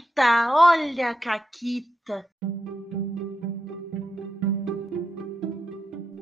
Caquita, olha a Caquita.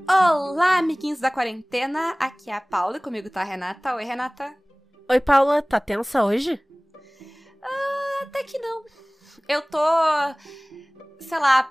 Olá, amiguinhos da quarentena. Aqui é a Paula e comigo tá a Renata. Oi, Renata. Oi, Paula. Tá tensa hoje? Ah, até que não. Eu tô. Sei lá.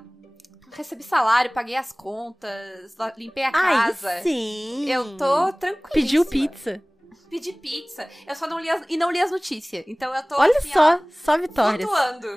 Recebi salário, paguei as contas, limpei a casa. Ai, sim. Eu tô tranquila. Pediu pizza. Pedi pizza. Eu só não li as, e não li as notícias. Então eu tô. Olha assim, só, ó, só vitórias. flutuando.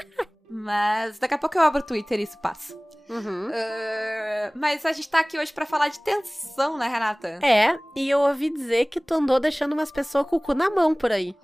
Mas daqui a pouco eu abro o Twitter e isso passa. Uhum. Ah, mas a gente tá aqui hoje pra falar de tensão, né, Renata? É, e eu ouvi dizer que tu andou deixando umas pessoas com o cu na mão por aí.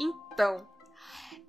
Então,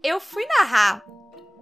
eu fui narrar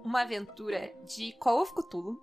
uma aventura de Call of Cthulhu.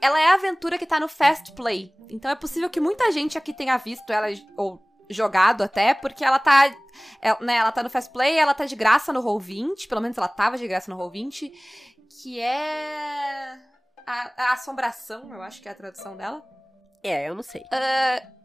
Ela é a aventura que tá no Fast Play. Então é possível que muita gente aqui tenha visto ela ou jogado até, porque ela tá, ela, né, ela tá no Fast Play, ela tá de graça no Roll20, pelo menos ela tava de graça no Roll20, que é a, a assombração, eu acho que é a tradução dela. É, eu não sei.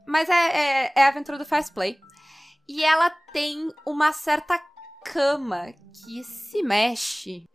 Mas é, é, é a aventura do Fast Play. E ela tem uma certa cama que se mexe.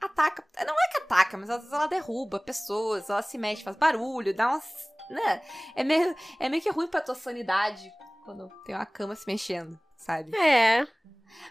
Ataca. Não é que ataca, mas às vezes ela derruba pessoas, ela se mexe, faz barulho, dá umas. Né? É meio, é meio que ruim pra tua sanidade quando tem uma cama se mexendo, sabe? É.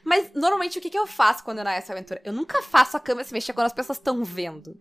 Mas normalmente o que, que eu faço quando eu narro essa aventura? Eu nunca faço a cama se mexer quando as pessoas estão vendo.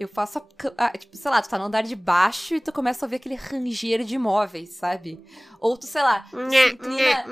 Eu faço a cama. tipo, sei lá, tu tá no andar de baixo e tu começa a ouvir aquele ranger de móveis, sabe? Ou tu, sei lá, tu se inclina.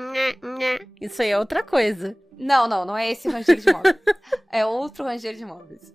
Isso aí é outra coisa. Não, não, não é esse ranger de móveis. é outro ranger de móveis.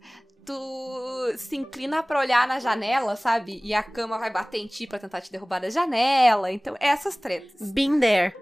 Tu se inclina pra olhar na janela, sabe? E a cama vai bater em ti pra tentar te derrubar da janela. Então, essas tretas. Been there.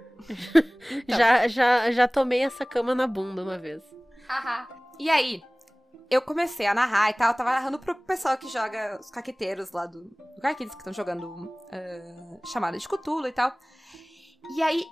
Então. Já, já, já tomei essa cama na bunda uma vez. Haha. E aí, eu comecei a narrar e tal, eu tava narrando pro pessoal que joga, os caqueteiros lá do. do que estão jogando ah, chamada de Cthulhu e tal. E aí,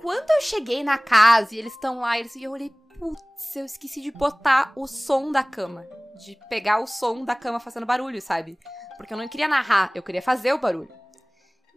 quando eu cheguei na casa e eles estão lá, eles, e eu olhei, putz, eu esqueci de botar o som da cama. De pegar o som da cama fazendo barulho, sabe? Porque eu não queria narrar, eu queria fazer o barulho.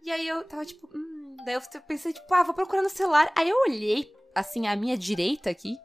E aí eu tava tipo, hum, daí eu pensei, tipo, ah, vou procurar no celular. Aí eu olhei, assim, à minha direita aqui.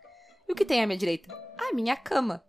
E o que tem à minha direita? A minha cama.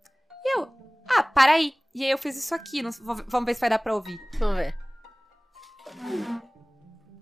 E eu, ah, para aí. E aí eu fiz isso aqui, não- vou- vamos ver se vai dar pra ouvir. Vamos ver.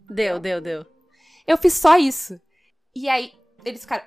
Deu, deu, deu. Eu fiz só isso. E aí, eles ficaram.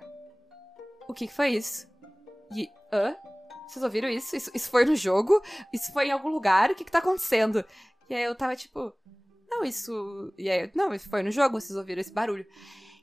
O que, que foi isso? E. Hã? Vocês ouviram isso? isso? Isso foi no jogo? Isso foi em algum lugar? O que, que tá acontecendo? E aí eu tava tipo. Não, isso. E aí, não, isso foi no jogo, vocês ouviram esse barulho.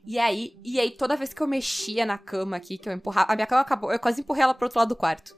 E aí, e aí, toda vez que eu mexia na cama aqui, que eu empurrava. A minha cama acabou. Eu quase empurrei ela pro outro lado do quarto.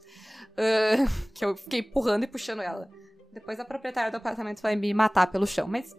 Ahn, que eu fiquei empurrando e puxando ela. Depois a proprietária do apartamento vai me matar pelo chão, mas.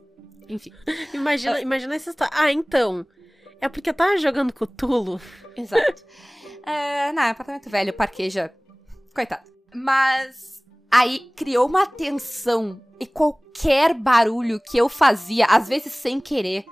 Enfim. Imagina, imagina essa história. Ah, então. É porque eu tava jogando Cthulhu. Exato. É, não, é apartamento velho, parqueja. Coitado. Mas aí criou uma tensão e qualquer barulho que eu fazia, às vezes sem querer.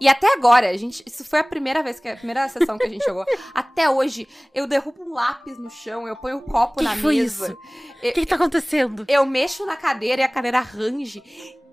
E até agora, a gente, isso foi a primeira vez que a primeira sessão que a gente jogou. Até hoje, eu derrubo um lápis no chão, eu ponho um copo Que na que mesa. Eu, O que, que tá acontecendo? eu mexo na cadeira e a cadeira range.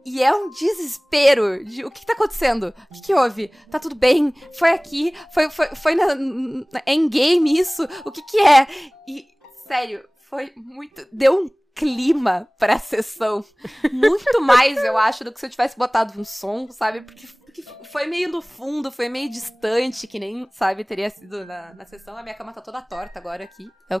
E é um desespero de o que, que tá acontecendo? O que, que houve? Tá tudo bem? Foi aqui? Foi, foi, foi na, na endgame isso? O que que é? E, sério, foi muito. Deu um clima pra sessão. Muito mais, eu acho, do que se eu tivesse botado um som, sabe? Porque, porque foi meio no fundo, foi meio distante, que nem, sabe, teria sido na, na sessão. A minha cama tá toda torta agora aqui. É o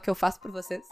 que eu faço por vocês.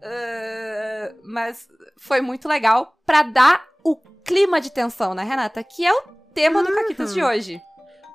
Ah, mas foi muito legal pra dar o clima de tensão, né, Renata? Que é o tema do Caquitas de hoje.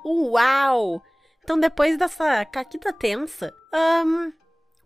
Uau! Então, depois dessa caquita tensa, ahn,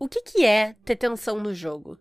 o que que é ter tensão no jogo?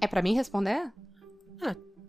É pra mim responder?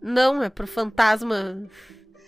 Não, é pro fantasma.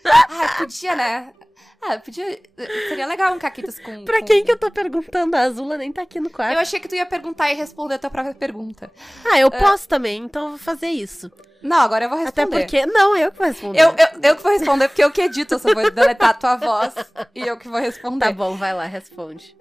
Ah, podia, né? Ah, podia. Seria legal um Caquitas com. Pra com- quem que eu tô perguntando? A Azula nem tá aqui no quarto. Eu achei que tu ia perguntar e responder a tua própria pergunta. Ah, eu posso também, então eu vou fazer isso. Não, agora eu vou responder. Até porque. Não, eu que vou responder. Eu, eu, eu que vou responder, porque eu que edito, eu só vou deletar a tua voz e eu que vou responder. Tá bom, vai lá, responde.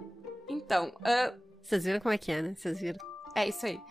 Então, ah, Vocês viram como é que é, né? Vocês viram? É isso aí.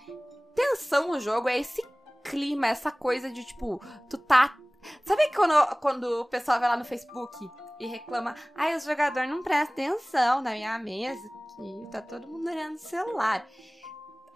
Tensão no jogo é esse clima, essa coisa de tipo, tu tá. Sabe quando, quando o pessoal vai lá no Facebook e reclama, ai, os jogadores não prestam atenção na minha mesa, que tá todo mundo olhando o celular.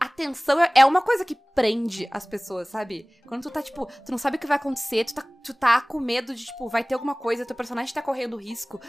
A tensão é, é uma coisa que prende as pessoas, sabe? Quando tu tá, tipo, tu não sabe o que vai acontecer, tu tá, tu tá com medo de, tipo, vai ter alguma coisa, teu personagem tá correndo risco.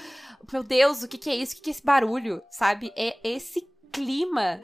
Meu Deus, o que que é isso? O que que é esse barulho? Sabe? É esse clima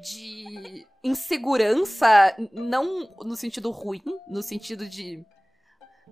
de insegurança, não no sentido ruim, no sentido de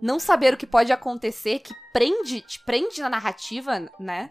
não saber o que pode acontecer, que prende, te prende na narrativa, né?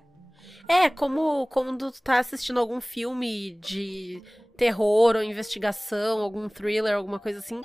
É, como quando tu tá assistindo algum filme de terror ou investigação, algum thriller, alguma coisa assim,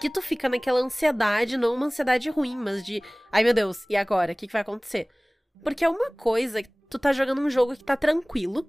que tu fica naquela ansiedade, não uma ansiedade ruim, mas de, ai meu Deus, e agora? O que, que vai acontecer? Porque é uma coisa, tu tá jogando um jogo que tá tranquilo,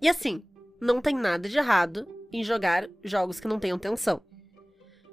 e assim, não tem nada de errado em jogar jogos que não tenham tensão.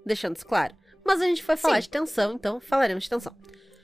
Deixando isso claro. Mas a gente foi falar Sim. de tensão, então falaremos de tensão.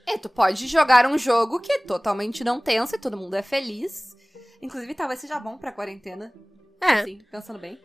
É, tu pode jogar um jogo que é totalmente não tenso e todo mundo é feliz. Inclusive, talvez seja bom pra quarentena. É, Assim, pensando bem.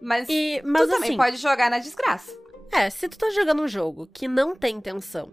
Mas, e, mas tu também assim, pode jogar na desgraça. É, se tu tá jogando um jogo que não tem tensão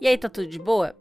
e aí tá tudo de boa,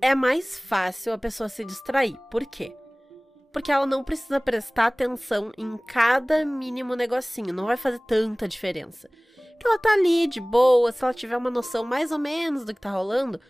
é mais fácil a pessoa se distrair. Por quê? Porque ela não precisa prestar atenção em cada mínimo negocinho, não vai fazer tanta diferença. Porque ela tá ali de boa, se ela tiver uma noção mais ou menos do que tá rolando,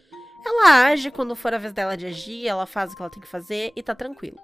ela age quando for a vez dela de agir, ela faz o que ela tem que fazer e tá tranquilo.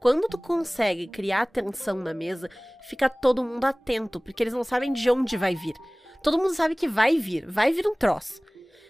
Quando tu consegue criar tensão na mesa, fica todo mundo atento, porque eles não sabem de onde vai vir. Todo mundo sabe que vai vir, vai vir um troço.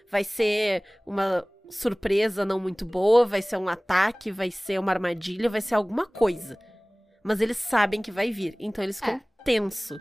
Vai ser uma surpresa não muito boa, vai ser um ataque, vai ser uma armadilha, vai ser alguma coisa. Mas eles sabem que vai vir, então eles ficam É. tenso.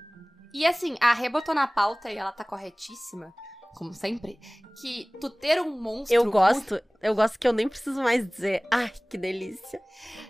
E assim, a Rê botou na pauta e ela tá corretíssima, como sempre, que tu ter um monstro. Eu muito- gosto, eu gosto que eu nem preciso mais dizer. Ai, que delícia.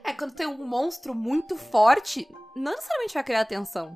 É, quando tem um monstro muito forte, não necessariamente vai criar atenção.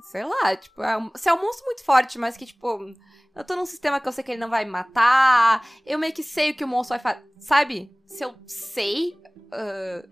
Sei lá, tipo, é um- se é um monstro muito forte, mas que, tipo, eu tô num sistema que eu sei que ele não vai me matar, eu meio que sei o que o monstro vai fazer. Sabe? Se eu sei ah,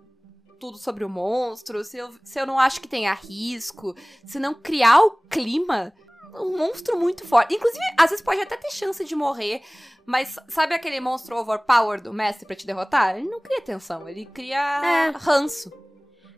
tudo sobre o monstro, se eu, se eu não acho que tenha risco, se não criar o clima, um monstro muito forte. Inclusive, às vezes pode até ter chance de morrer, mas sabe aquele monstro overpower do mestre pra te derrotar? Ele não cria tensão, ele cria É. ranço.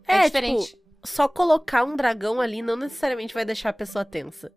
É, É, diferente. tipo, Só colocar um dragão ali não necessariamente vai deixar a pessoa tensa.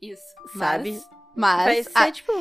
Isso. sabe? Mas, vai mas ser, ah, tipo,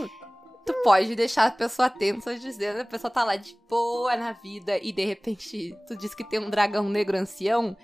tu pode deixar a pessoa tensa dizendo a pessoa tá lá de boa na vida e de repente tu diz que tem um dragão negro ancião.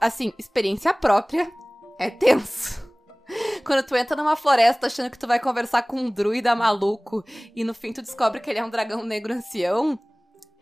Assim, experiência própria é tenso. Quando tu entra numa floresta achando que tu vai conversar com um druida maluco e no fim tu descobre que ele é um dragão negro ancião,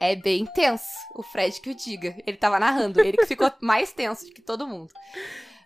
é bem tenso. O Fred que o diga. Ele tava narrando, ele que ficou mais tenso que todo mundo.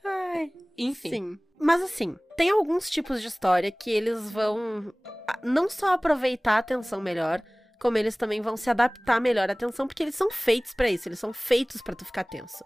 ai, Enfim. Sim. Mas assim, tem alguns tipos de história que eles vão ah, não só aproveitar a atenção melhor, como eles também vão se adaptar melhor à atenção, porque eles são feitos pra isso, eles são feitos pra tu ficar tenso.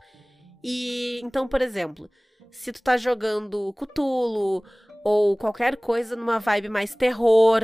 E então, por exemplo, se tu tá jogando Cthulhu ou qualquer coisa numa vibe mais terror,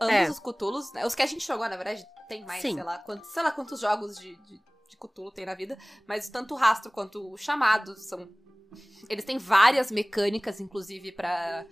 Ambos É. os Cthulhus, né? Os que a gente jogou, na verdade, tem mais, Sim. sei lá, quantos, sei lá quantos jogos de, de, de Cthulhu tem na vida, mas tanto o rastro quanto o chamado são. Eles têm várias mecânicas, inclusive, pra.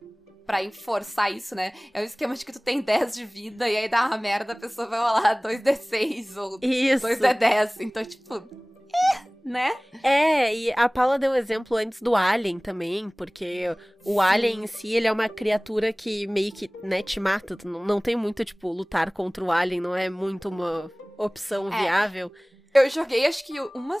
Pra enforçar isso, né? É um esquema de que tu tem 10 de vida e aí dá uma merda, a pessoa vai rolar 2d6 ou isso. 2d10. Então, tipo. É, né? É, e a Paula deu exemplo antes do Alien também, porque o Sim. Alien em si, ele é uma criatura que meio que, né, te mata. Não, não tem muito, tipo, lutar contra o Alien, não é muito uma opção É. viável. Eu joguei acho que uma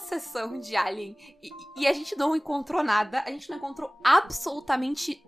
sessão de Alien e, e a gente não encontrou nada, a gente não encontrou absolutamente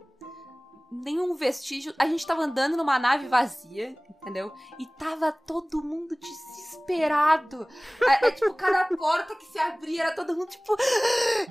nenhum vestígio. A gente tava andando numa nave vazia, entendeu? E tava todo mundo desesperado. É, é, tipo, cada porta que se abria era todo mundo tipo.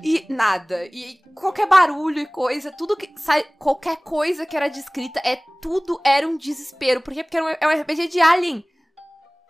E nada. E qualquer barulho e coisa, tudo que. Sai, qualquer coisa que era descrita, é tudo era um desespero. Por quê? Porque era um, é um RPG de Alien.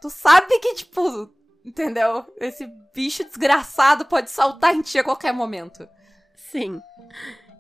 Tu sabe que, tipo, Entendeu? Esse bicho desgraçado pode saltar em ti a qualquer momento. Sim.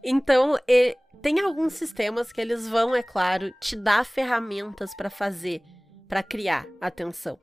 Então, e- tem alguns sistemas que eles vão, é claro, te dar ferramentas pra fazer, pra criar atenção.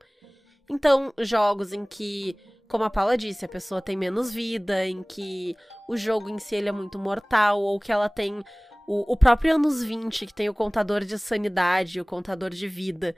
Então, jogos em que, como a Paula disse, a pessoa tem menos vida, em que o jogo em si é muito mortal, ou que ela tem o, o próprio anos 20, que tem o contador de sanidade, o contador de vida,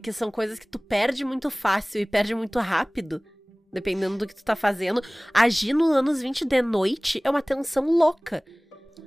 que são coisas que tu perde muito fácil e perde muito rápido, dependendo do que tu tá fazendo. Agir no anos 20 de noite é uma tensão louca.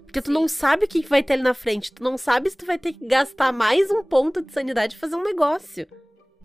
Porque tu não sabe o que vai ter ali na frente. Tu não sabe se tu vai ter que gastar mais um ponto de sanidade e fazer um negócio.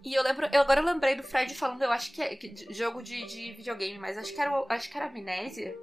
E eu lembro, eu agora lembrei do Fred falando, eu acho que é de- jogo de, de videogame, mas acho que era acho que era Amnésia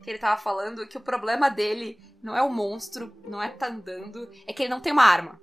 que ele tava falando que o problema dele não é o monstro, não é tá andando, é que ele não tem uma arma.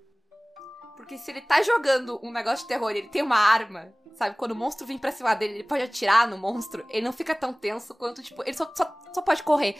Porque se ele tá jogando um negócio de terror e ele tem uma arma, sabe? Quando o monstro vem pra cima dele, ele pode atirar no monstro, ele não fica tão tenso quanto, tipo, ele só, só, só pode correr.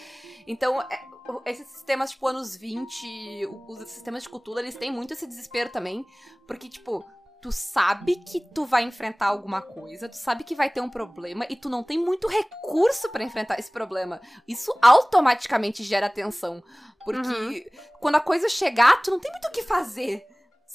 Então, é, esses sistemas, tipo, anos 20, o- os sistemas de cultura, eles têm muito esse desespero também. Porque, tipo, tu sabe que tu vai enfrentar alguma coisa, tu sabe que vai ter um problema e tu não tem muito recurso pra enfrentar esse problema. Isso automaticamente gera tensão. Porque quando a coisa chegar, tu não tem muito o que fazer.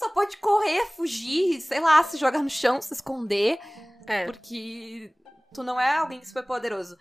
Só pode correr, fugir, sei lá, se jogar no chão, se esconder. É. Porque tu não é alguém super poderoso.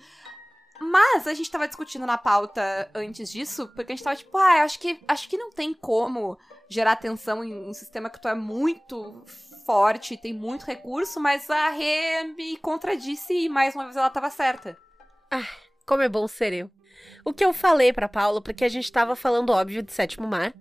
Mas a gente tava discutindo na pauta antes disso, porque a gente tava tipo, ah, acho que, acho que não tem como gerar tensão em um sistema que tu é muito forte, tem muito recurso, mas a Rê me contradisse e mais uma vez ela tava certa. Como é bom ser eu. O que eu falei pra Paula, porque a gente tava falando, óbvio, de Sétimo Mar.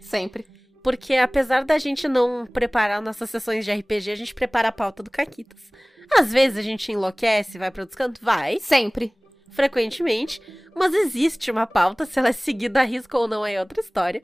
Sempre. Porque apesar da gente não preparar nossas sessões de RPG, a gente prepara a pauta do Caquitas. Às vezes a gente enlouquece, vai pra outros cantos, vai, Sempre. frequentemente. Mas existe uma pauta, se ela é seguida a risco ou não é outra história.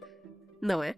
Não é?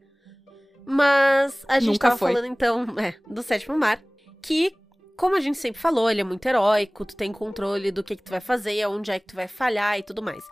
Mas a gente Nunca tava foi. falando então, é, do Sétimo Mar, que, como a gente sempre falou, ele é muito heróico, tu tem controle do que, que tu vai fazer, aonde é que tu vai falhar e tudo mais.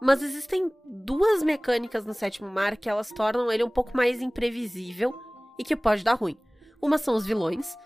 Mas existem duas mecânicas no Sétimo Mar que elas tornam ele um pouco mais imprevisível e que pode dar ruim. Uma são os vilões,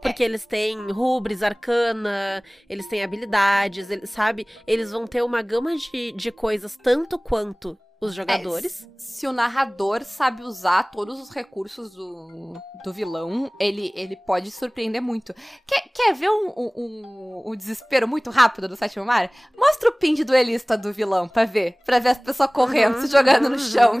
porque eles têm rubres, arcana, eles têm habilidades, eles, sabe? Eles vão ter uma gama de, de coisas tanto quanto os jogadores. É, se o narrador sabe usar todos os recursos do, do vilão, ele, ele pode surpreender muito. Quer, quer ver um, um, um- desespero muito rápido do Sétimo Mar? Mostra o pin de duelista do vilão pra ver. Pra ver as pessoas correndo, Uhum, se jogando no uhum. chão,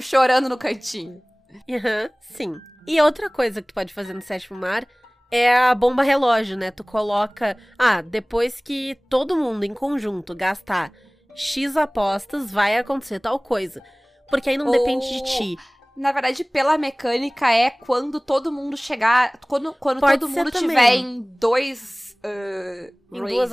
chorando no cantinho. Aham, sim. E outra coisa que tu pode fazer no sétimo mar é a bomba relógio, né? Tu coloca. Ah, depois que todo mundo em conjunto gastar X apostas, vai acontecer tal coisa. Porque aí não Ou- depende de ti. Na verdade, pela mecânica, é quando todo mundo chegar. Quando, quando Pode todo mundo também. tiver em dois. ah, Em duas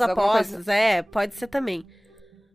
apostas, é, pode ser também.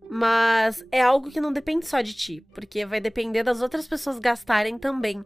Mas é algo que não depende só de ti, porque vai depender das outras pessoas gastarem também.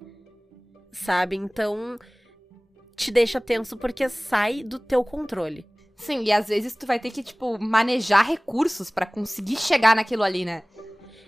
Sabe? Então te deixa tenso porque sai do teu controle. Sim, e às vezes tu vai ter que, tipo, manejar recursos pra conseguir chegar naquilo ali, né?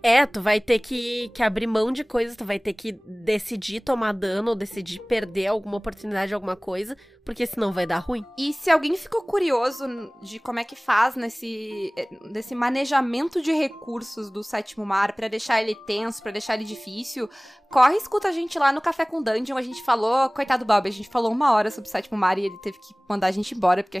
É, tu vai ter que, que abrir mão de coisas, tu vai ter que decidir tomar dano ou decidir perder alguma oportunidade de alguma coisa, porque senão vai dar ruim. E se alguém ficou curioso de como é que faz nesse, eh, nesse manejamento de recursos do sétimo mar pra deixar ele tenso, pra deixar ele difícil, corre e escuta a gente lá no Café com Dungeon. A gente falou, coitado Bob, a gente falou uma hora sobre o sétimo mar e ele teve que mandar a gente embora, porque a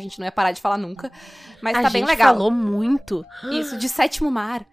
gente não ia parar de falar nunca. Mas a tá gente bem legal. falou muito. Isso, de sétimo mar.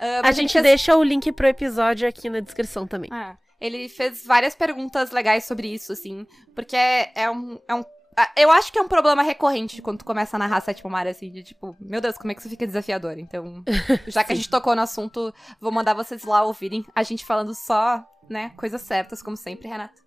Ah, A gente fez- deixa o link pro episódio aqui na descrição também. É, ele fez várias perguntas legais sobre isso, assim, porque é, é um. É um ah, eu acho que é um problema recorrente quando tu começa a narrar Sétimo Mar, assim, de tipo, meu Deus, como é que isso fica desafiador? Então, já que a gente tocou no assunto, vou mandar vocês lá ouvirem a gente falando só, né, coisas certas, como sempre, Renata.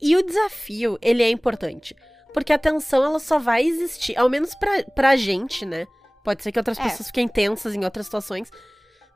E o desafio, ele é importante. Porque a tensão, ela só vai existir, ao menos pra, pra gente, né? Pode ser que outras É. pessoas fiquem tensas em outras situações.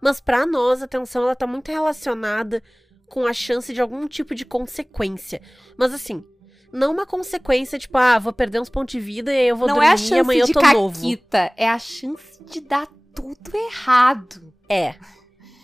Mas pra nós, a tensão, ela tá muito relacionada com a chance de algum tipo de consequência. Mas assim, não uma consequência, tipo, ah, vou perder uns pontos de vida e eu vou Não dormir é a e chance amanhã de eu tô novo. caquita, é a chance de dar tudo errado. É.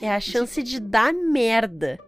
É a chance de dar merda.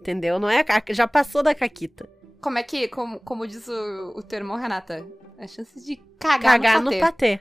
Entendeu? Não é a já passou da caquita. Como é que, como, como diz o, o teu irmão, Renata? É a chance de cagar, Cagar no no patê.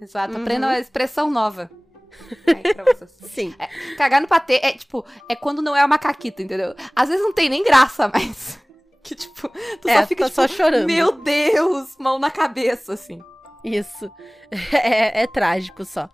Exato, Uhum. aprenda uma expressão nova. Sim. Cagar no patê é, tipo, é quando não é uma caquita, entendeu? Às vezes não tem nem graça, mas. Que, tipo, tu É, só fica tá tipo, só chorando. meu Deus, mão na cabeça, assim. Isso. É, é trágico só.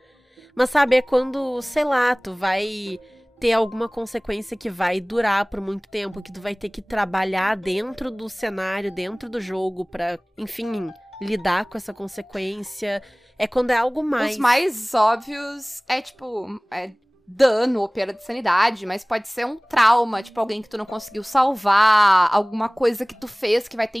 Mas sabe, é quando, sei lá, tu vai ter alguma consequência que vai durar por muito tempo, que tu vai ter que trabalhar dentro do cenário, dentro do jogo, pra, enfim, lidar com essa consequência. É quando é algo mais. Os mais óbvios é, tipo, é dano ou perda de sanidade, mas pode ser um trauma, tipo alguém que tu não conseguiu salvar, alguma coisa que tu fez que vai ter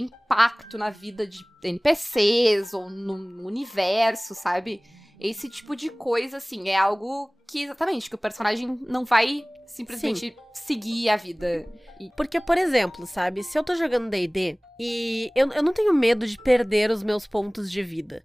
impacto na vida de NPCs ou no universo, sabe? Esse tipo de coisa, assim, é algo que exatamente que o personagem não vai simplesmente Sim. seguir a vida. E... Porque, por exemplo, sabe, se eu tô jogando DD e eu, eu não tenho medo de perder os meus pontos de vida.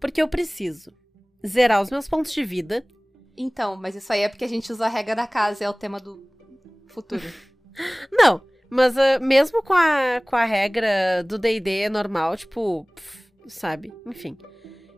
Porque eu preciso zerar os meus pontos de vida então, mas isso aí é porque a gente usa a regra da casa, é o tema do futuro. Não, mas uh, mesmo com a, com a regra do D&D normal, tipo, pff, sabe? Enfim,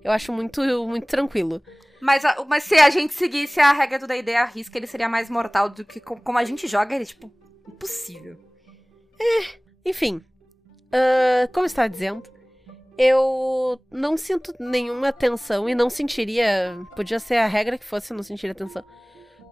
eu acho muito, muito tranquilo. Mas, mas se a gente seguisse a regra do D&D a risca, ele seria mais mortal do que como a gente joga, ele é, tipo, impossível. É, enfim. Uh, como está dizendo, eu não sinto nenhuma tensão e não sentiria. Podia ser a regra que fosse, eu não sentiria tensão.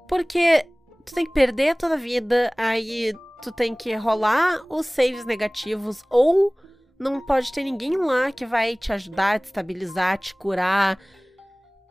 Porque tu tem que perder toda a vida, aí tu tem que rolar os saves negativos, ou não pode ter ninguém lá que vai te ajudar, te estabilizar, te curar.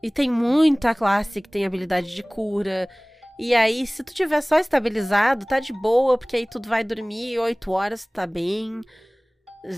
E tem muita classe que tem habilidade de cura. E aí, se tu tiver só estabilizado, tá de boa, porque aí tu vai dormir 8 horas, tá bem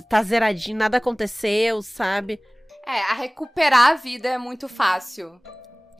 tá zeradinho, nada aconteceu, sabe? É, a recuperar a vida é muito fácil.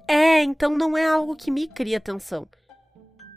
É, então não é algo que me cria tensão.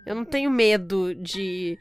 Eu não tenho medo de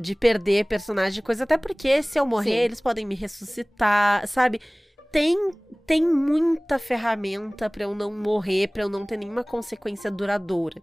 de perder personagem, coisa até porque se eu morrer, Sim. eles podem me ressuscitar, sabe? Tem tem muita ferramenta para eu não morrer, para eu não ter nenhuma consequência duradoura.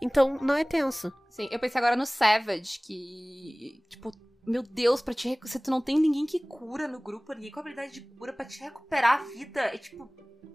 Então, não é tenso. Sim, eu pensei agora no Savage, que, tipo, meu Deus, pra te se tu não tem ninguém que cura no grupo, ninguém com habilidade de cura pra te recuperar a vida, é tipo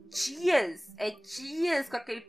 dias, é dias com aquele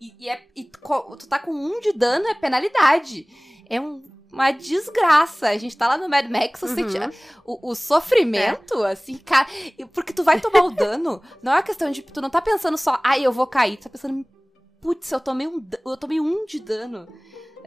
e, e, é, e tu, tá com um de dano é penalidade. É um, uma desgraça. A gente tá lá no Mad Max, uhum. sente, o, o, sofrimento, é. assim, cara. Porque tu vai tomar o dano. Não é uma questão de. Tu não tá pensando só, ai, eu vou cair. Tu tá pensando, putz, eu tomei um, eu tomei um de dano.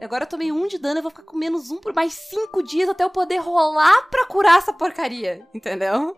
Agora eu tomei um de dano, eu vou ficar com menos um por mais cinco dias até eu poder rolar pra curar essa porcaria. Entendeu?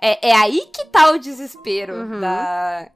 É, é aí que tá o desespero uhum. da.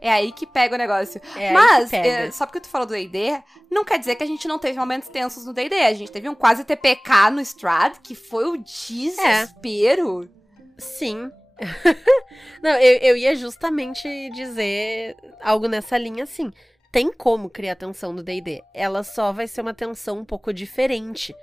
É aí que pega o negócio. É Mas, é, só porque tu falou do DD, não quer dizer que a gente não teve momentos tensos no DD. A gente teve um quase TPK no Strad, que foi o desespero. É. Sim. não, eu, eu ia justamente dizer algo nessa linha assim tem como criar tensão no D&D. Ela só vai ser uma tensão um pouco diferente.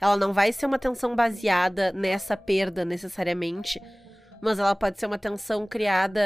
Ela não vai ser uma tensão baseada nessa perda necessariamente, mas ela pode ser uma tensão criada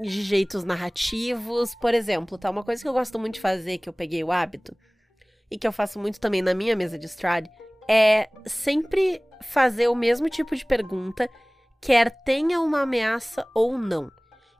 de jeitos narrativos. Por exemplo, tá uma coisa que eu gosto muito de fazer, que eu peguei o hábito, e que eu faço muito também na minha mesa de Strad, é sempre fazer o mesmo tipo de pergunta, quer tenha uma ameaça ou não.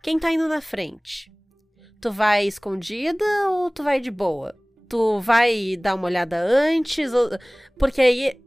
Quem tá indo na frente? Tu vai escondida ou tu vai de boa? Tu vai dar uma olhada antes? Ou... Porque aí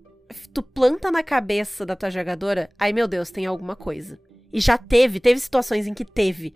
tu planta na cabeça da tua jogadora, ai meu Deus, tem alguma coisa. E já teve, teve situações em que teve.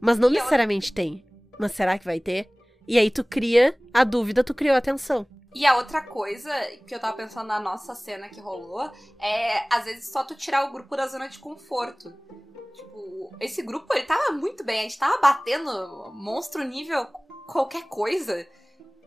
Mas não necessariamente tem. Mas será que vai ter? E aí tu cria a dúvida, tu criou a tensão. E a outra coisa que eu tava pensando na nossa cena que rolou é, às vezes, só tu tirar o grupo da zona de conforto. Tipo, esse grupo, ele tava muito bem. A gente tava batendo monstro nível qualquer coisa.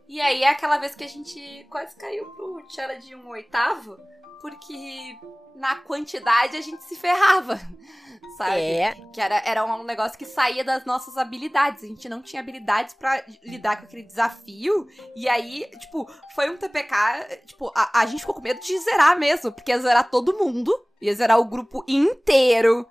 E aí é aquela vez que a gente quase caiu pro Tchala de um oitavo. Porque na quantidade a gente se ferrava. Sabe? É. Que era, era um negócio que saía das nossas habilidades. A gente não tinha habilidades para lidar com aquele desafio. E aí, tipo, foi um TPK. Tipo, a, a gente ficou com medo de zerar mesmo. Porque ia zerar todo mundo. Ia zerar o grupo inteiro.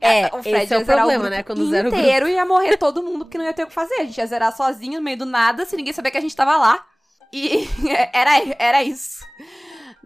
É, o Fred esse é o problema, né? Quando zero o inteiro ia morrer todo mundo porque não ia ter o que fazer. A gente ia zerar sozinho no meio do nada, sem ninguém saber que a gente tava lá. E era, era isso.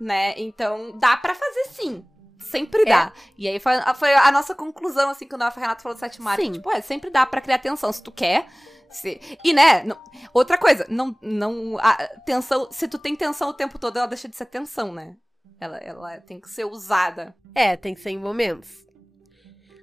Né? Então, dá para fazer sim. Sempre é. dá. É. E aí foi, foi, a nossa conclusão, assim, quando a Renata falou do Sete Mares. Tipo, é, sempre dá para criar tensão. Se tu quer, se... E, né, não... outra coisa, não, não, a tensão, se tu tem tensão o tempo todo, ela deixa de ser tensão, né? Ela, ela tem que ser usada. É, tem que ser em momentos.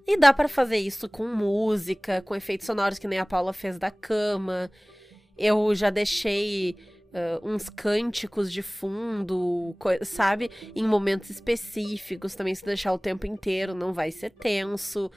E dá para fazer isso com música, com efeitos sonoros que nem a Paula fez da cama. Eu já deixei uh, uns cânticos de fundo, sabe? Em momentos específicos, também se deixar o tempo inteiro não vai ser tenso.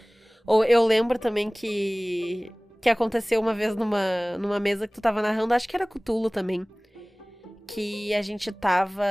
Ou eu lembro também que que aconteceu uma vez numa, numa mesa que tu tava narrando, acho que era Cutulo também. Que a gente tava.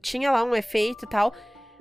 Tinha lá um efeito e tal.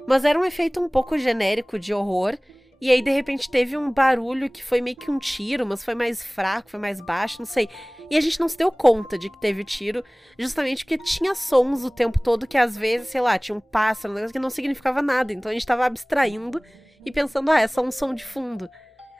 Mas era um efeito um pouco genérico de horror. E aí, de repente, teve um barulho que foi meio que um tiro, mas foi mais fraco, foi mais baixo, não sei. E a gente não se deu conta de que teve tiro, justamente porque tinha sons o tempo todo que às vezes, sei lá, tinha um pássaro, um negócio que não significava nada. Então a gente tava abstraindo e pensando, ah, é só um som de fundo.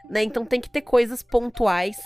Né? Então tem que ter coisas pontuais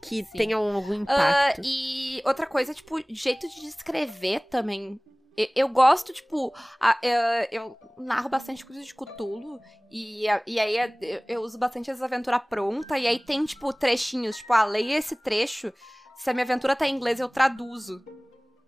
que Sim. tenham algum Ah, impacto. e outra coisa, tipo, jeito de descrever também. Eu, gosto, tipo, a- eu, eu narro bastante coisas de Cthulhu, e, a- e aí a- eu, eu uso bastante as aventuras pronta, e aí tem, tipo, trechinhos, tipo, ah, leia esse trecho, se a minha aventura tá em inglês, eu traduzo.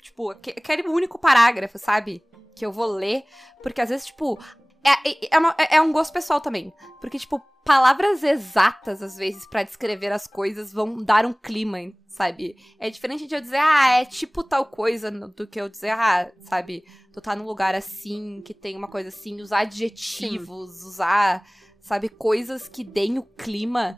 Tipo, aque- aquele único parágrafo, sabe? Que eu vou ler, porque às vezes, tipo, é, é- é, uma- é- é um gosto pessoal também. Porque, tipo, palavras exatas, às vezes, pra descrever as coisas vão dar um clima, sabe? É diferente de eu dizer, ah, é tipo tal coisa, do que eu dizer, ah, sabe, tu tá num lugar assim, que tem uma coisa assim, usar adjetivos, usar, sabe, coisas que deem o clima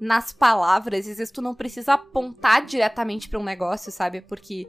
nas palavras. Às vezes tu não precisa apontar diretamente pra um negócio, sabe? Porque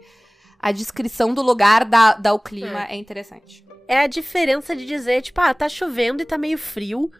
a descrição do lugar dá, dá o clima, é interessante. É a diferença de dizer, tipo, ah, tá chovendo e tá meio frio.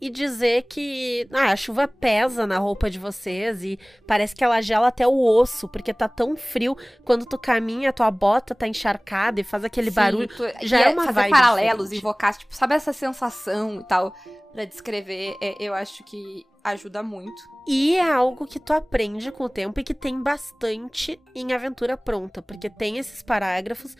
E dizer que ah, a chuva pesa na roupa de vocês e parece que ela gela até o osso, porque tá tão frio. Quando tu caminha, tua bota tá encharcada e faz aquele Sim, barulho. tu- já e é uma fazer paralelos, diferente. invocar, tipo, sabe essa sensação e tal, pra descrever, é- eu acho que ajuda muito. E é algo que tu aprende com o tempo e que tem bastante em Aventura Pronta, porque tem esses parágrafos.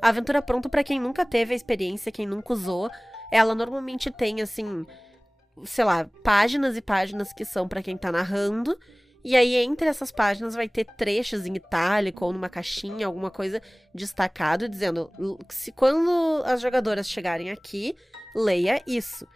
A Aventura Pronta, pra quem nunca teve a experiência, quem nunca usou, ela normalmente tem, assim, sei lá, páginas e páginas que são pra quem tá narrando. E aí, entre essas páginas, vai ter trechos em itálico ou numa caixinha, alguma coisa destacado, dizendo "L- se quando as jogadoras chegarem aqui, leia isso.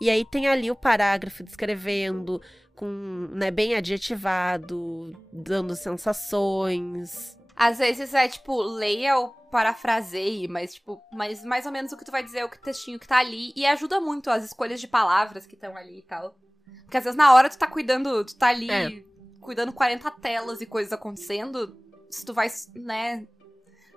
E aí tem ali o parágrafo descrevendo, com, né, bem adjetivado, dando sensações. Às vezes é tipo, leia ou parafraseie, mas tipo, mas mais ou menos o que tu vai dizer é o que- textinho que tá ali. E ajuda muito as escolhas de palavras que estão ali e tal. Porque às vezes na hora tu tá cuidando, tu tá ali É. cuidando 40 telas e coisas acontecendo, se tu vai, né.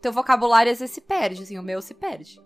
Teu vocabulário às vezes se perde, assim, o meu se perde.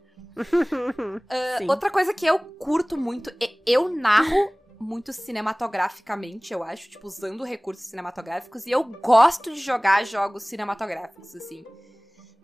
Sim. Outra coisa que eu curto muito, e- eu narro muito cinematograficamente, eu acho, tipo, usando recursos cinematográficos, e eu gosto de jogar jogos cinematográficos, assim.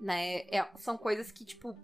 Né? É- são coisas que, tipo.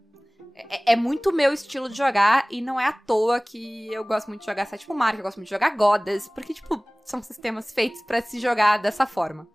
É, é muito meu estilo de jogar, e não é à toa que eu gosto muito de jogar Sétimo Mar, que eu gosto muito de jogar Godas, porque, tipo, são sistemas feitos pra se jogar dessa forma.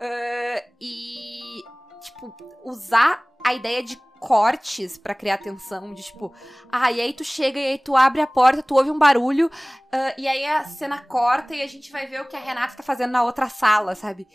Ah, e, tipo, usar a ideia de cortes pra criar tensão, de tipo, ah, e aí tu chega e aí tu abre a porta, tu ouve um barulho, ah, e aí a cena corta e a gente vai ver o que a Renata tá fazendo na outra sala, sabe?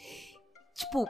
Tipo,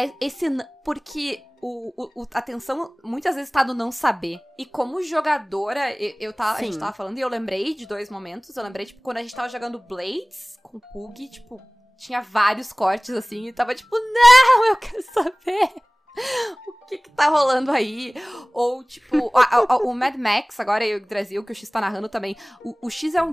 é esse. Porque o, o- a tensão muitas vezes tá no não saber. E como jogadora, eu, eu tava, a gente tava falando e eu lembrei de dois momentos. Eu lembrei, tipo, quando a gente tava jogando Blades com o Pug, tipo, tinha vários cortes assim, e tava tipo, não, eu quero saber o que que tá rolando aí. Ou, tipo, a- a- a- o Mad Max, agora e o Brasil, que o X tá narrando também. O, o X é um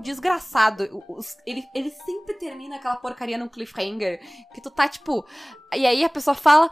desgraçado. O- ele, ele sempre termina aquela porcaria num cliffhanger. Que tu tá, tipo. E aí a pessoa fala.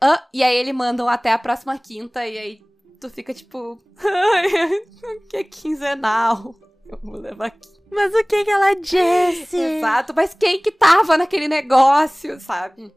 "Ah", e aí ele mandam até a próxima quinta. E aí tu fica, tipo. Que é quinzenal. Eu vou levar aqui. Mas o que que ela disse? Exato, mas quem que tava naquele negócio, sabe?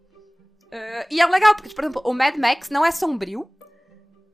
Eh, e é legal, porque, por exemplo, o Mad Max não é sombrio.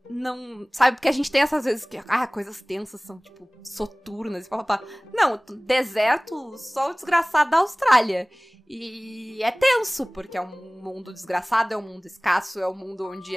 Não. Sabe, porque a gente tem essas vezes que. Ah, coisas tensas são, tipo, soturnas e papapá. Não, deserto, sol desgraçado da Austrália. E é tenso, porque é um mundo desgraçado, é um mundo escasso, é um mundo onde,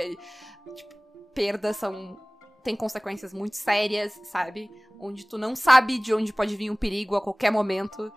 tipo, perdas são. tem consequências muito sérias, sabe? Onde tu não sabe de onde pode vir um perigo a qualquer momento.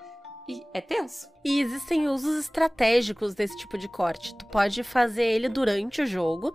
E é tenso. E existem usos estratégicos desse tipo de corte. Tu pode fazer ele durante o jogo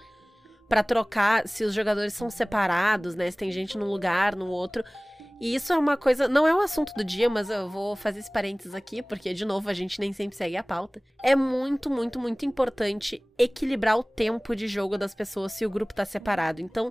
pra trocar se os jogadores são separados, né? Se tem gente num lugar, no outro. E isso é uma coisa, não é um assunto do dia, mas eu vou fazer esse parênteses aqui, porque de novo a gente nem sempre segue a pauta. É muito, muito, muito importante equilibrar o tempo de jogo das pessoas se o grupo tá separado. Então,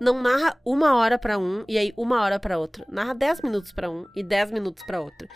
não narra uma hora pra um e aí uma hora pra outro. Narra 10 minutos pra um e 10 minutos pra outro.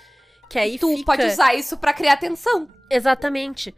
Que aí tu fica... pode usar isso pra criar tensão. Exatamente.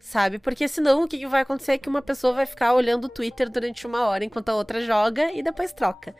Sabe? Porque senão o que vai acontecer é que uma pessoa vai ficar olhando o Twitter durante uma hora enquanto a outra joga e depois troca.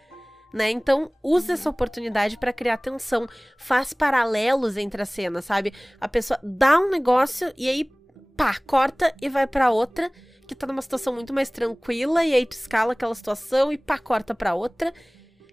Né? Então, use essa oportunidade pra criar tensão. Faz paralelos entre as cenas, sabe? A pessoa dá um negócio e aí, pá, corta e vai pra outra, que tá numa situação muito mais tranquila, e aí tu escala aquela situação e pá, corta pra outra.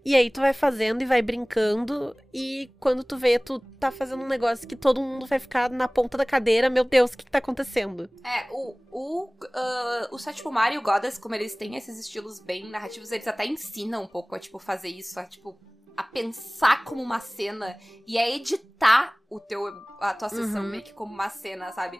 E aí tu vai fazendo e vai brincando, e quando tu vê, tu tá fazendo um negócio que todo mundo vai ficar na ponta da cadeira, meu Deus, o que, que tá acontecendo? É, o, o, ah, o sétimo Mario e o Goddess, como eles têm esses estilos bem narrativos, eles até ensinam um pouco a, tipo, fazer isso, a, tipo, a pensar como uma cena e a editar o teu, a tua sessão Uhum. meio que como uma cena, sabe?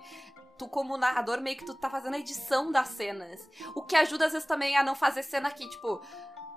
Tu, como narrador, meio que tu tá fazendo a edição das cenas. O que ajuda, às vezes, também a não fazer cena que, tipo...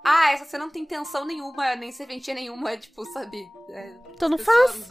Ah, essa cena não tem tensão nenhuma, nem serventia nenhuma, tipo, sabe? É, Então não faz.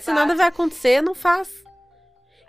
Se nada vai acontecer, não faz.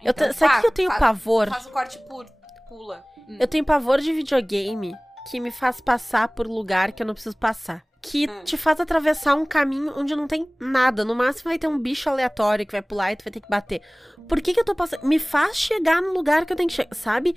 Eu Então, te- Sabe o pá, que eu tenho fa- pavor? Faz o corte por pula. Hum. Eu tenho pavor de videogame que me faz passar por lugar que eu não preciso passar. Que Hum. te faz atravessar um caminho onde não tem nada. No máximo vai ter um bicho aleatório que vai pular e tu vai ter que bater. Por que, que eu tô passando? Me faz chegar no lugar que eu tenho que chegar, sabe?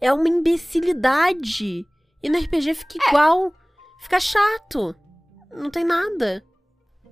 É uma imbecilidade. E no RPG fica É. igual. Fica chato. Não tem nada.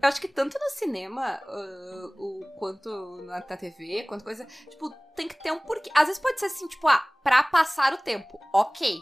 Eu acho que tanto no cinema, ah, o, quanto na, na TV, quanto coisa, tipo, tem que ter um porquê. Às vezes pode ser assim, tipo, ah, pra passar o tempo. Ok.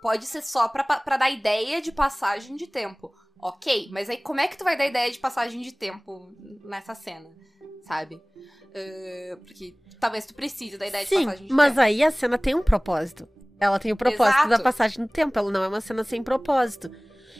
Pode ser só pra, pra dar ideia de passagem de tempo. Ok. Mas aí como é que tu vai dar ideia de passagem de tempo nessa cena? Sabe? Ah, porque talvez tu precise da ideia de Sim, passagem de mas tempo. aí a cena tem um propósito. Ela tem o propósito Exato. da passagem do tempo. Ela não é uma cena sem propósito.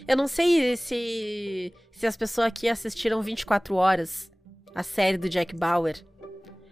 Eu não sei se, se as pessoas aqui assistiram 24 Horas, a série do Jack Bauer.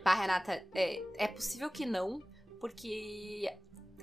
Tá, Renata, é, é possível que não, porque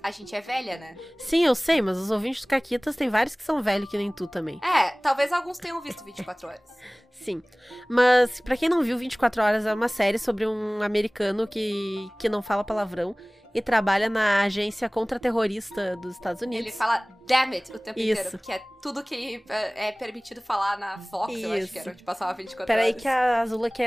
a gente é velha, né? Sim, eu sei, mas os ouvintes do Caquitas tem vários que são velhos que nem tu também. É, talvez alguns tenham visto 24 horas. Sim. Mas, pra quem não viu, 24 Horas é uma série sobre um americano que, que não fala palavrão e trabalha na agência contra-terrorista dos Estados Unidos. Ele fala damn it o tempo Isso. inteiro, que é tudo que é, é permitido falar na Fox, eu acho Isso. que era onde passava 24 Peraí horas. que a Azula quer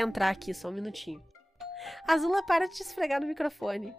entrar aqui, só um minutinho. Azula, para de te esfregar no microfone.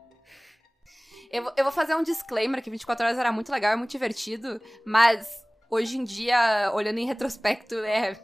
Eu, vou- eu vou fazer um disclaimer que 24 horas era muito legal, é muito divertido, mas hoje em dia, olhando em retrospecto, é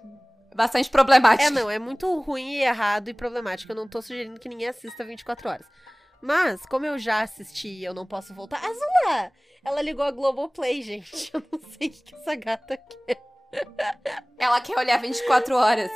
bastante problemático. É, não, é muito ruim e errado e problemático. Eu não tô sugerindo que ninguém assista 24 horas. Mas, como eu já assisti e eu não posso voltar. Azula! Ela ligou a Globoplay, gente. Eu não sei o que essa gata quer. Ela quer olhar 24 horas.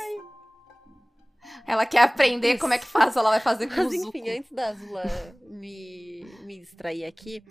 Ela quer aprender Isso. como é que faz, ela vai fazer com Mas enfim, antes da Azula me, me distrair aqui,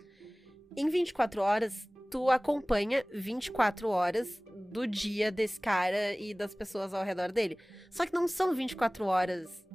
em 24 horas, tu acompanha 24 horas do dia desse cara e das pessoas ao redor dele. Só que não são 24 horas,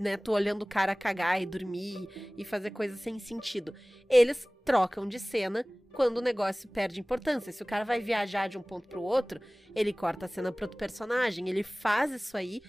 né, tu olhando o cara cagar e dormir e fazer coisas sem sentido. Eles trocam de cena quando o negócio perde importância. Se o cara vai viajar de um ponto pro outro, ele corta a cena pro outro personagem, ele faz isso aí.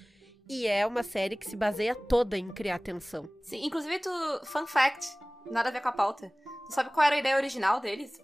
E é uma série que se baseia toda em criar tensão. Sim, inclusive, tu, fun fact, nada a ver com a pauta. Tu sabe qual era a ideia original deles?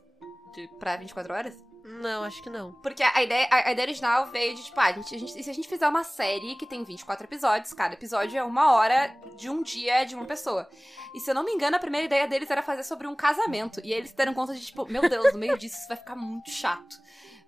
De, pra 24 horas? Não, acho que não. Porque a ideia, a, ideia original veio de, tipo, ah, a gente, a gente- se a gente fizer uma série que tem 24 episódios, cada episódio é uma hora de um dia de uma pessoa. E se eu não me engano, a primeira ideia deles era fazer sobre um casamento. E eles deram conta de, tipo, meu Deus, no meio disso isso vai ficar muito chato.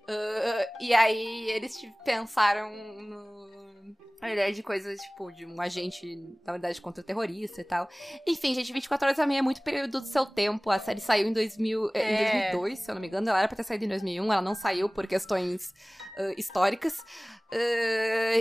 Ah, e aí eles tipo, pensaram no. A ideia de coisas, tipo, de um agente, na verdade, contra o terrorista e tal. Enfim, gente, 24 horas também é muito período do seu tempo. A série saiu em, 2000, eh, em É. 2002, se eu não me engano. Ela era pra ter saído em 2001, ela não saiu por questões ah, históricas. Ah,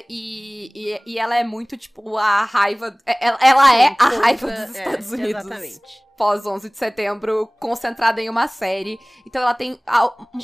e, e, e ela é muito, tipo, a raiva. é- Ela, ela é a raiva dos é, Estados Unidos Exatamente. pós 11 de setembro, concentrada em uma série. Então ela tem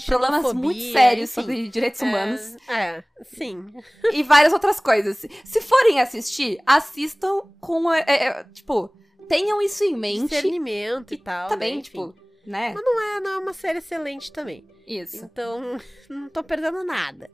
problemas muito sérios sobre direitos humanos É, é, sim. e várias outras coisas. Se forem assistir, assistam com. é, é, tipo, tenham isso em mente. Discernimento e tal. Também, né, tipo, né? É, não, é uma série excelente também. Isso. Então, não tô perdendo nada.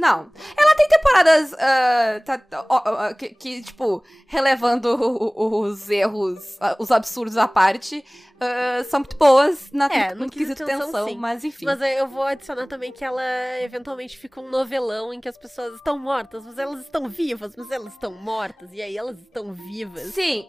Não. Ela tem temporadas ah, tá- ó, ó, que, que, tipo, relevando os erros, ah, os absurdos à parte, ah, são muito boas na, É, no quesito tensão, tensão, mas enfim. Mas eu vou adicionar também que ela eventualmente fica um novelão em que as pessoas estão mortas, mas elas estão vivas, mas elas estão mortas, e aí elas estão vivas. Sim.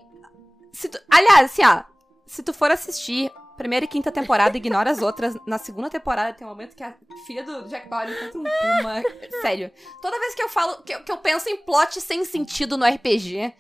Tu- aliás, assim, ó. se tu for assistir primeira e quinta temporada, ignora as outras. Na segunda temporada tem um momento que a filha do Jack Bauer encontra um puma. Sério. Toda vez que eu falo, que eu, que eu penso em plot sem sentido no RPG,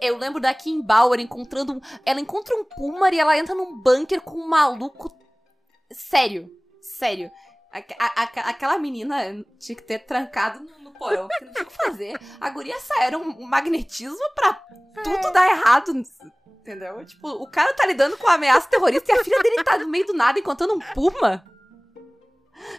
eu lembro da Kim Bauer encontrando um. Ela encontra um puma e ela entra num bunker com um maluco. Sério. Sério. A, a, a, aquela menina tinha que ter trancado no, porão, porque não tinha o que fazer. A guria era um, magnetismo pra tudo dar errado Entendeu? Tipo, o cara tá lidando com uma ameaça terrorista e a filha dele tá no meio do nada encontrando um puma.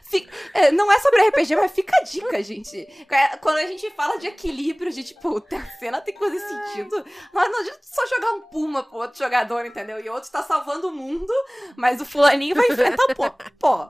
Fica, é, não é sobre RPG, mas fica a dica, gente. É, quando a gente fala de equilíbrio, de tipo, a cena tem fazer sentido. Não, não adianta só jogar um puma pro outro jogador, entendeu? E o outro tá salvando o mundo, mas o fulaninho vai enfrentar o pô. Pô.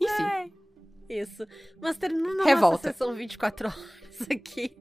Enfim. Isso. Mas terminando a Revolta. nossa sessão 24 horas aqui.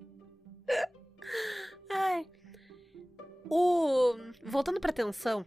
Ai. O... Voltando pra tensão,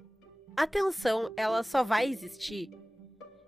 a tensão, ela só vai existir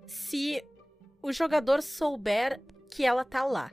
se o jogador souber que ela tá lá.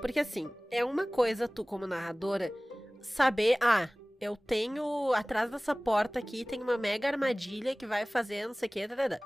Porque assim, é uma coisa tu como narradora saber, ah, eu tenho atrás dessa porta aqui tem uma mega armadilha que vai fazer não sei o que, tadadá.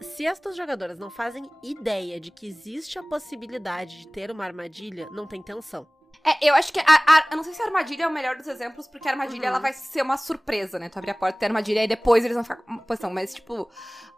Se as tuas jogadoras não fazem ideia de que existe a possibilidade de ter uma armadilha, não tem tensão. É, eu acho que a, a, eu não sei se a armadilha é o melhor dos exemplos, porque a armadilha Uhum. ela vai ser uma surpresa, né? Tu abrir a porta, tem a armadilha e depois eles vão ficar com uma posição. Mas, tipo,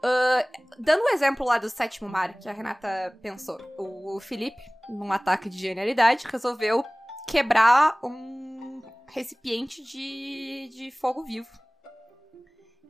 ah, dando o exemplo lá do sétimo mar que a Renata pensou, o, o Felipe, num ataque de genialidade, resolveu quebrar um recipiente de, de fogo vivo.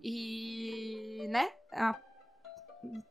E, né? A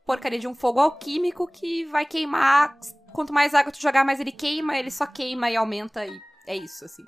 porcaria de um fogo alquímico que vai queimar quanto mais água tu jogar, mais ele queima, ele só queima e aumenta e é isso, assim.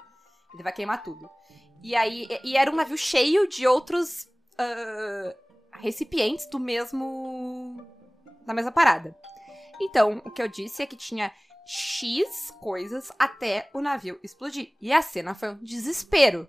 Ele vai queimar tudo. E aí, e era um navio cheio de outros ah, recipientes do mesmo. da mesma parada. Então, o que eu disse é que tinha X coisas até o navio explodir. E a cena foi um desespero.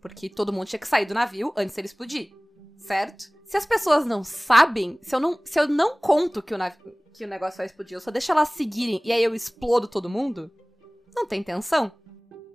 Porque todo mundo tinha que sair do navio antes dele explodir. Certo? Se as pessoas não sabem, se eu não, se eu não conto que o, que o negócio vai explodir, eu só deixo elas seguirem e aí eu explodo todo mundo, não tem tensão.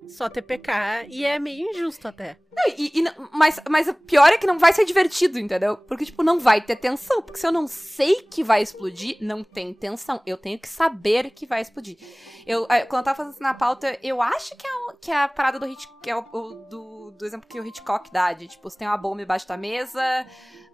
Só TPK e é meio injusto até. Não, e- e mas, mas o pior é que não vai ser divertido, entendeu? Porque, tipo, não vai ter tensão. Porque se eu não sei que vai explodir, não tem tensão. Eu tenho que saber que vai explodir. Eu, eh, quando eu tava fazendo isso na pauta, eu acho que é, que é a parada do Hitchcock, que é o, o- do, do exemplo que o Hitchcock dá, de, tipo, você tem uma bomba embaixo da mesa,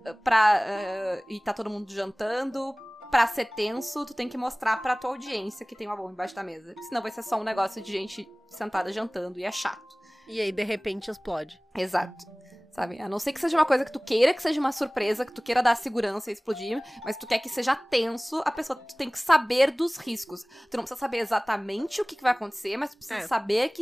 eh, pra, eh, e tá todo mundo jantando. Pra ser tenso, tu tem que mostrar pra tua audiência que tem uma bomba embaixo da mesa. Senão vai ser só um negócio de gente sentada jantando e é chato. E aí, de repente, explode. Exato. Sabe? A não ser que seja uma coisa que tu queira que seja uma surpresa, que tu queira dar segurança e explodir, mas tu quer que seja tenso, a pessoa tu tem que saber dos riscos. Tu não precisa saber exatamente o que, que vai acontecer, mas tu precisa É. saber que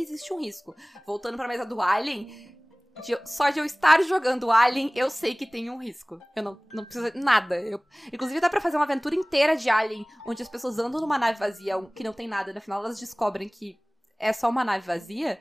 existe um risco. Voltando pra mesa do Alien, de eu- só de eu estar jogando Alien, eu sei que tem um risco. Eu não, não preciso de nada. Eu- inclusive, dá pra fazer uma aventura inteira de Alien, onde as pessoas andam numa nave vazia, que não tem nada, no final elas descobrem que é só uma nave vazia,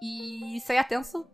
e sair é tenso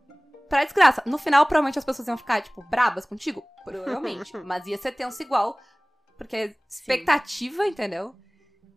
pra desgraça. No final, provavelmente as pessoas iam ficar, tipo, brabas contigo. Provavelmente. mas ia ser tenso igual. Porque é expectativa, entendeu?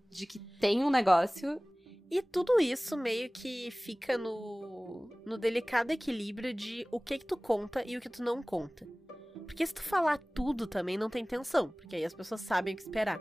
De que tem um negócio. E tudo isso meio que fica no, no delicado equilíbrio de o que que tu conta e o que tu não conta. Porque se tu falar tudo também não tem tensão, porque aí as pessoas sabem o que esperar.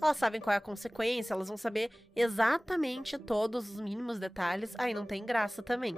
Elas sabem qual é a consequência, elas vão saber exatamente todos os mínimos detalhes, aí não tem graça também.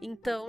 Então,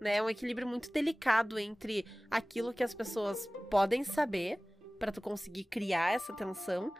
né, é um equilíbrio muito delicado entre aquilo que as pessoas podem saber pra tu conseguir criar essa tensão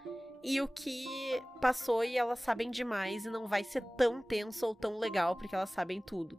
e o que passou e elas sabem demais e não vai ser tão tenso ou tão legal porque elas sabem tudo.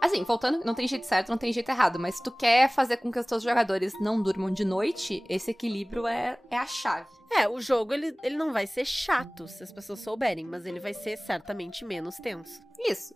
Assim, voltando, não tem jeito certo, não tem jeito errado. Mas se tu quer fazer com que os teus jogadores não durmam de noite, esse equilíbrio é, é a chave. É, o jogo ele, ele não vai ser chato se as pessoas souberem, mas ele vai ser certamente menos tenso. Isso.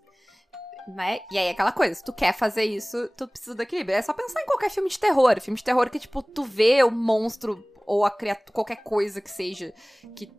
Né? E aí, aquela coisa, se tu quer fazer isso, tu precisa do equilíbrio. É só pensar em qualquer filme de terror. Filme de terror que, tipo, tu vê o monstro ou a criatura, qualquer coisa que seja, que,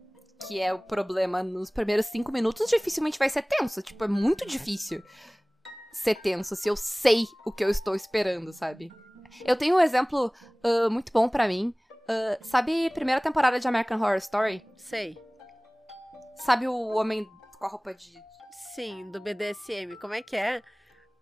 que é o problema nos primeiros cinco minutos, dificilmente vai ser tenso. Tipo, é muito difícil ser tenso se eu sei o que eu estou esperando, sabe? Eu tenho um exemplo ah, muito bom pra mim. Ah, sabe, primeira temporada de American Horror Story? Sei. Sabe o homem com a roupa de. Sim, do BDSM. Como é que é?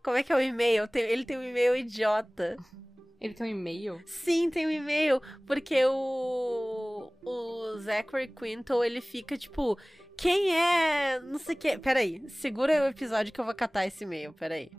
Como é que é o e-mail? Ele tem um e-mail idiota. Ele tem um e-mail? Sim, tem um e-mail, porque o. O Zachary Quinto, ele fica tipo. Quem é. Não sei o que. Peraí, segura o episódio que eu vou catar esse e-mail, peraí.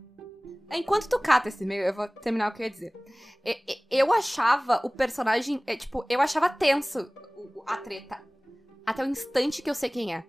Enquanto tu cata esse e-mail, eu vou terminar o que eu ia dizer. Eu achava o personagem. é, Tipo, eu achava tenso o- a treta. Até o instante que eu sei quem é.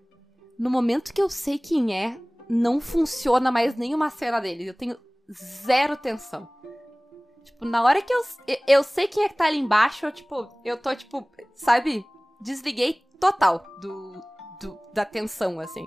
No momento que eu sei quem é, não funciona mais nenhuma cena dele. Eu tenho zero tensão. Tipo, na hora que eu, eu- sei quem é que tá ali embaixo, eu, tipo, eu tô, tipo, sabe? Desliguei total do, do- da tensão, assim.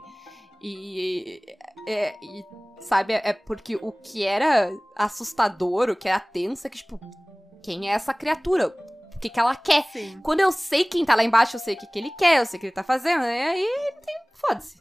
E, é, e, sabe, é porque o que era assustador, o que era tenso, é que, tipo, quem é essa criatura? O que, que ela quer? Sim. Quando eu sei quem tá lá embaixo, eu sei o que, que ele quer, eu sei o que ele tá fazendo, e aí. Foda-se.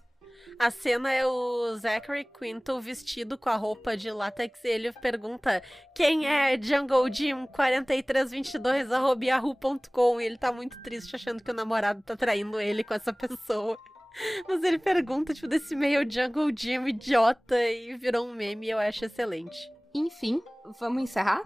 A cena é o Zachary Quinto vestido com a roupa de látex e ele pergunta quem é Jungle Jim 4322 arroba yahoo.com e ele tá muito triste achando que o namorado tá traindo ele com essa pessoa. Mas ele pergunta, tipo, desse meio Jungle Jim idiota e virou um meme e eu acho excelente. Enfim, vamos encerrar?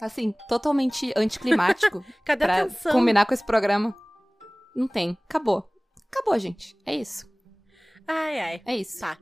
Assim, totalmente anticlimático Cadê a pra atenção? combinar com esse programa. Não tem. Acabou. Acabou, gente. É isso. Ai, ai. É isso. Tá.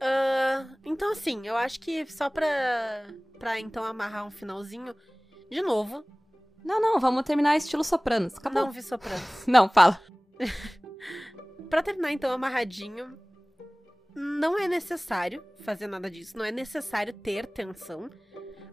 Ah, então, assim, eu acho que só pra, pra então amarrar um finalzinho, de novo, Não, não, vamos terminar estilo sopranos. Acabou. não vi sopranos. Não, fala. Pra terminar, então, amarradinho, não é necessário fazer nada disso, não é necessário ter tensão,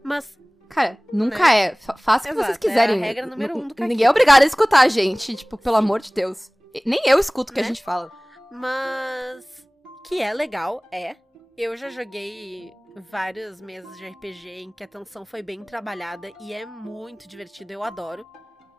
mas Cara, nunca é. Fa- Faça o que vocês quiserem. é a regra número um do Ninguém é obrigado a escutar a gente, tipo, pelo Sim. amor de Deus. Nem eu escuto o que a Né? gente fala. Mas que é legal, é. Eu já joguei várias mesas de RPG em que a tensão foi bem trabalhada e é muito divertido, eu adoro.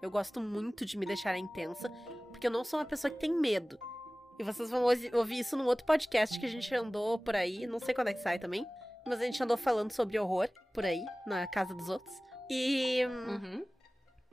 Eu gosto muito de me deixar intensa, porque eu não sou uma pessoa que tem medo. E vocês vão ouvi- ouvir isso num outro podcast que a gente andou por aí, não sei quando é que sai também, mas a gente andou falando sobre horror por aí, na casa dos outros. E Uhum.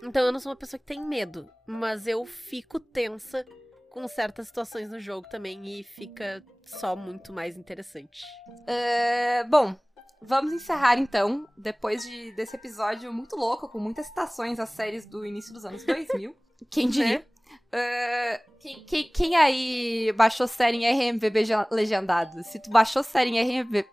então eu não sou uma pessoa que tem medo, mas eu fico tensa com certas situações no jogo também e fica só muito mais interessante. É, bom, vamos encerrar então, depois de, desse episódio muito louco, com muitas citações às séries do início dos anos 2000. Quem diria? Né? É, quem, quem- quem aí baixou série em RMVB ge- legendado? Se tu baixou série em RMV,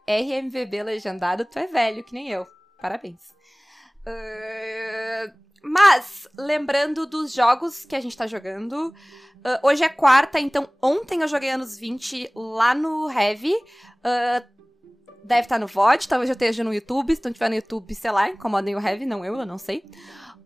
RMVB legendado, tu é velho, que nem eu. Parabéns. É, mas, lembrando dos jogos que a gente tá jogando, ah, hoje é quarta, então ontem eu joguei anos 20 lá no Heavy. Ah, deve estar no VOD, talvez eu esteja no YouTube. Se não tiver no YouTube, sei lá, incomodem o Heavy, não eu, eu não sei.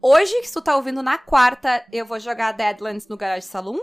Hoje, que tu tá ouvindo na quarta, eu vou jogar Deadlands no Garage Saloon.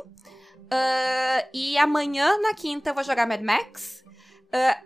Ah, e amanhã, na quinta, eu vou jogar Mad Max.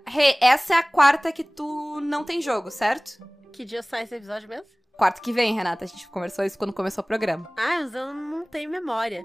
Rê, essa é a quarta que tu não tem jogo, certo? Que dia sai esse episódio mesmo? Quarta que vem, Renata. A gente conversou isso quando começou o programa. Ah, mas eu não tenho memória.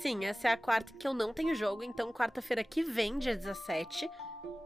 Sim, essa é a quarta que eu não tenho jogo, então quarta-feira que vem, dia 17,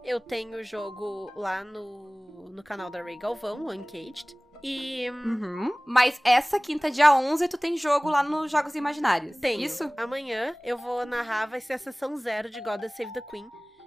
eu tenho jogo lá no, no canal da Ray Galvão, Uncaged. E Uhum. Mas essa quinta, dia 11, tu tem jogo lá nos Jogos Imaginários. Tenho. Isso? Amanhã eu vou narrar, vai ser a sessão zero de God Save the Queen,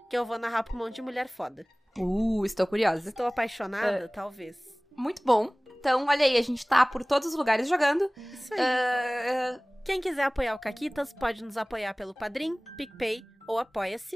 que eu vou narrar pra um monte de mulher foda. Uh, estou curiosa. Estou apaixonada? Talvez. Muito bom. Então, olha aí, a gente tá por todos os lugares jogando. Isso aí. Ah, Quem quiser apoiar o Caquitas, pode nos apoiar pelo Padrim, PicPay ou Apoia-se.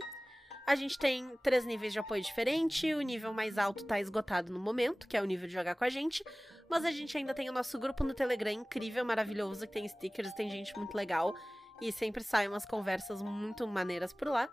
A gente tem três níveis de apoio diferente. O nível mais alto tá esgotado no momento, que é o nível de jogar com a gente. Mas a gente ainda tem o nosso grupo no Telegram incrível, maravilhoso, que tem stickers, tem gente muito legal. E sempre saem umas conversas muito maneiras por lá.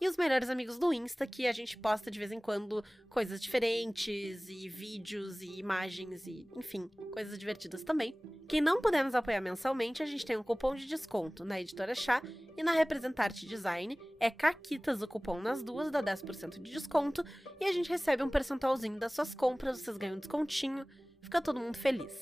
E os melhores amigos do Insta, que a gente posta de vez em quando coisas diferentes, e vídeos, e imagens, e enfim, coisas divertidas também. Quem não puder nos apoiar mensalmente, a gente tem um cupom de desconto na Editora Chá e na Representarte Design. É Caquitas o cupom nas duas, dá 10% de desconto. E a gente recebe um percentualzinho das suas compras, vocês ganham um descontinho. Fica todo mundo feliz.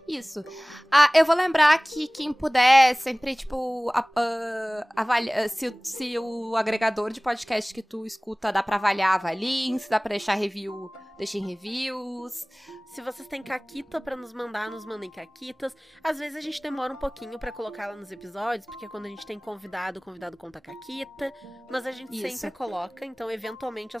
Isso. Ah, eu vou lembrar que quem puder sempre, tipo, a- ah, avalia- se, o- se o agregador de podcast que tu escuta dá pra avaliar, avaliem. Se dá pra deixar review, deixem reviews. Se vocês têm caquita pra nos mandar, nos mandem caquitas. Às vezes a gente demora um pouquinho pra colocar ela nos episódios, porque quando a gente tem convidado, o convidado conta caquita. Mas a gente Isso. sempre coloca, então eventualmente a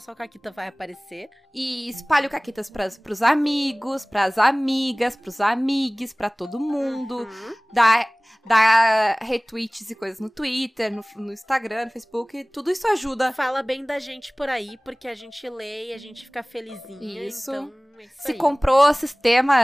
sua caquita vai aparecer. E espalhe o Caquitas pras, pros amigos, pras amigas, pros amigues, pra todo mundo. Uhum. Dá, dá retweets e coisas no Twitter, no, no Instagram, no Facebook. Tudo isso ajuda. Fala bem da gente por aí, porque a gente lê e a gente fica felizinha. Isso. Então, Se comprou o sistema,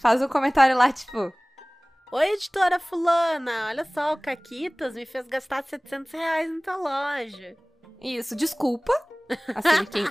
faz um comentário lá, tipo... Oi, editora fulana, olha só, o Caquitas me fez gastar 700 reais na tua loja. Isso, desculpa. Assim, quem...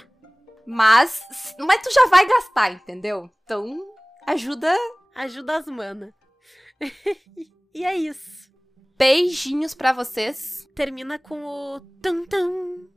Mas, mas tu já vai gastar, entendeu? Então, ajuda. Ajuda as mana. e é isso. Beijinhos pra vocês. Termina com o tum tum.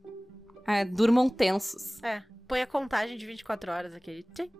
É, durmam tensos. É, põe a contagem de 24 horas aquele. tchim.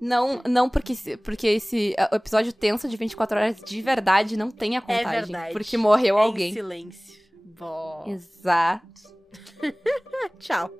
Não, não porque, porque esse é, episódio tenso de 24 horas de verdade não tem a contagem. É verdade. Porque morreu É em alguém. silêncio. Bom. Exato. Tchau.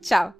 Tchau.